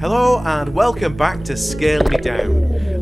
Hello and welcome back to Scale Me Down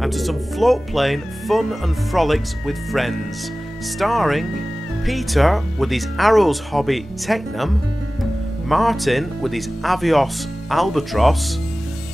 and to some float plane fun and frolics with friends, starring Peter with his Arrows hobby Tecnam, Martin with his Avios Albatross,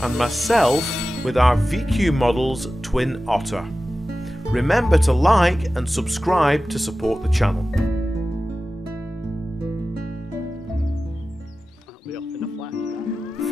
and myself with our VQ Models Twin Otter. Remember to like and subscribe to support the channel.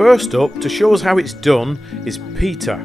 First up, to show us how it's done, is Peter.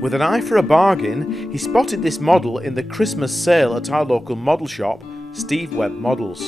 With an eye for a bargain, he spotted this model in the Christmas sale at our local model shop, Steve Webb Models.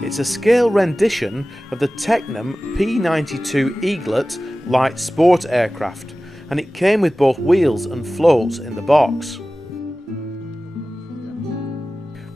It's a scale rendition of the Tecnam P92 Eaglet light sport aircraft, and it came with both wheels and floats in the box.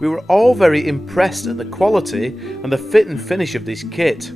We were all very impressed at the quality and the fit and finish of this kit.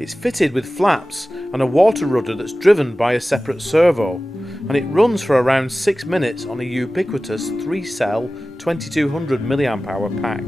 It's fitted with flaps and a water rudder that's driven by a separate servo, and it runs for around 6 minutes on a ubiquitous 3 cell 2200 mAh pack.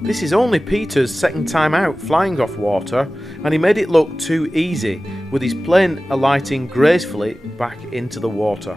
This is only Peter's second time out flying off water, and he made it look too easy, with his plane alighting gracefully back into the water.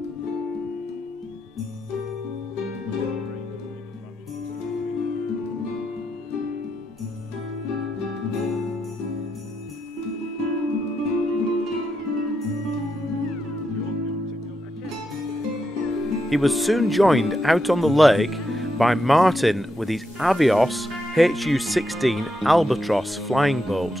He was soon joined out on the lake by Martin with his Avios HU-16 Albatross flying boat.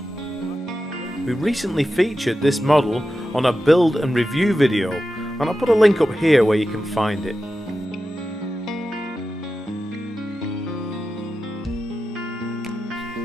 We recently featured this model on a build and review video and I'll put a link up here where you can find it.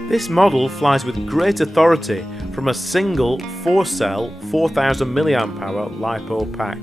This model flies with great authority from a single 4-cell 4000 mAh LiPo pack.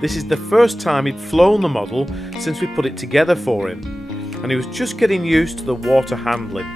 This is the first time he'd flown the model since we put it together for him, and he was just getting used to the water handling.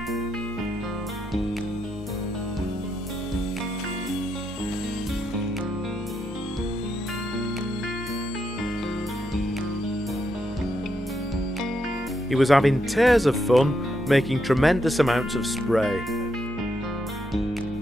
He was having tears of fun, making tremendous amounts of spray.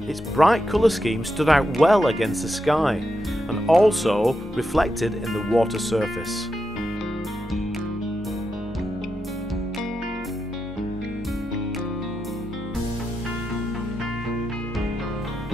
Its bright colour scheme stood out well against the sky, and also reflected in the water surface.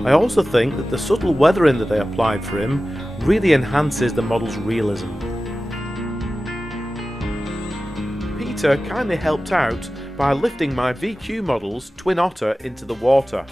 I also think that the subtle weathering that I applied for him really enhances the model's realism. Peter kindly helped out by lifting my VQ model's Twin Otter into the water.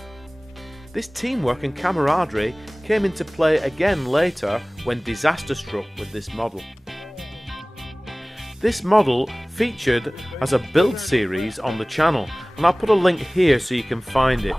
This teamwork and camaraderie came into play again later when disaster struck with this model. This model featured as a build series on the channel and I'll put a link here so you can find it.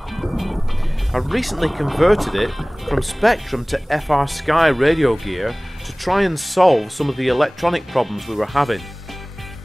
I recently converted it from Spektrum to FrSky radio gear to try and solve some of the electronic problems we were having.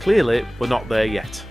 Clearly we're not there yet.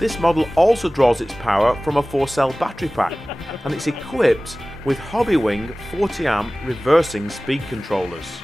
This model also draws its power from a 4-cell battery pack and it's equipped with Hobbywing 40 amp reversing speed controllers.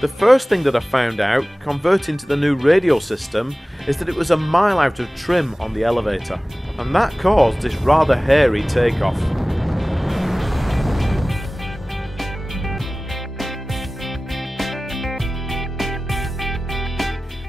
The first thing that I found out converting to the new radio system is that it was a mile out of trim on the elevator and that caused this rather hairy takeoff.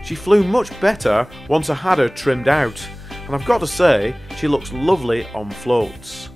She flew much better once I had her trimmed out, and I've got to say, she looks lovely on floats.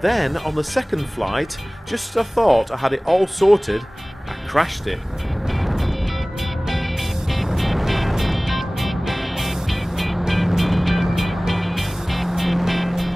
Then, on the second flight, just as I thought I had it all sorted, I crashed it.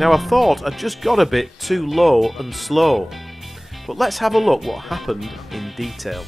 Now I thought I'd just got a bit too low and slow, but let's have a look what happened in detail.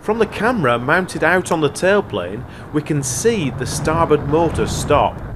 From the camera mounted out on the tailplane, we can see the starboard motor stop.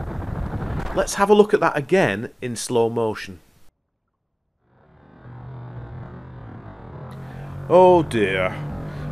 Let's have a look at that again in slow motion. Oh dear,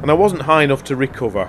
and I wasn't high enough to recover.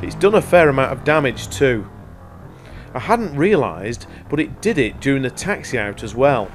It's done a fair amount of damage too. I hadn't realised, but it did it during the taxi out as well.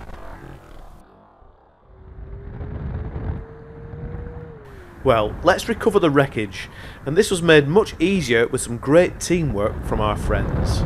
Well, let's recover the wreckage, and this was made much easier with some great teamwork from our friends.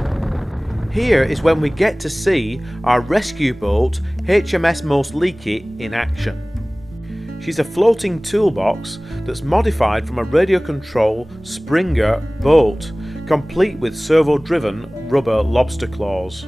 Here is when we get to see our rescue boat HMS Most Leaky in action. She's a floating toolbox that's modified from a radio control Springer boat, complete with servo driven rubber lobster claws.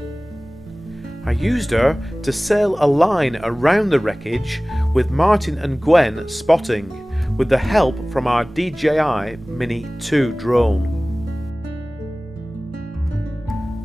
I used her to sail a line around the wreckage with Martin and Gwen spotting, with the help from our DJI Mini 2 drone.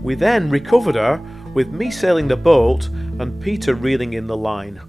We then recovered her with me sailing the boat and Peter reeling in the line.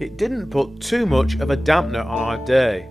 It didn't put too much of a dampener on our day.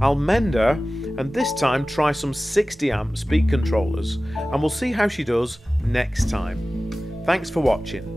I'll mend her and this time try some 60 amp speed controllers and we'll see how she does next time. Thanks for watching.